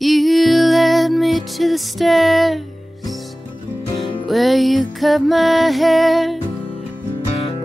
You led me to the stairs where you cut my hair,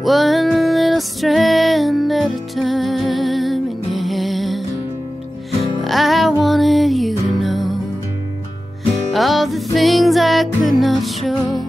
one little strand at a time in your hand. I wanted you to know all the things I could not show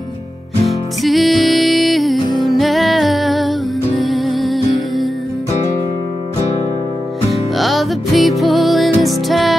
to you now and then. All the people in this town,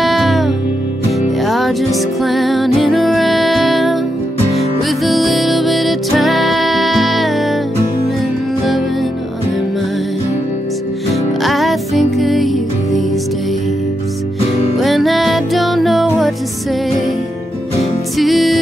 just clowning around with a little bit of time and loving on their minds. I think of you these days when I don't know what to say to.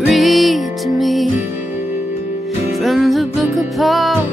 Read to me from the book of Paul.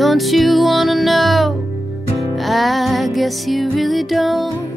Don't you want to know? I guess you really don't.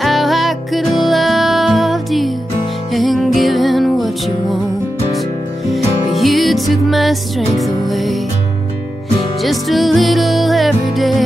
How I could have loved you and given what you want. But you took my strength away just a little every day.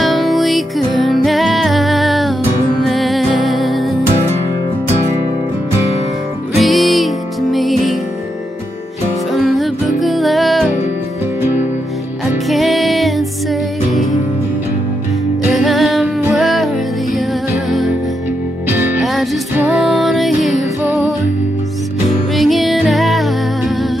Just wanna hear your voice ringing out.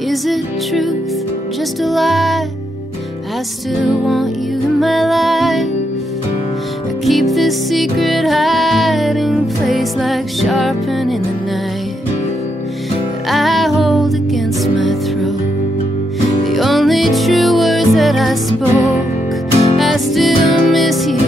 Is it truth, just a lie? I still want you in my life. I keep this secret hiding place like sharpening the knife that I spoke, I still miss you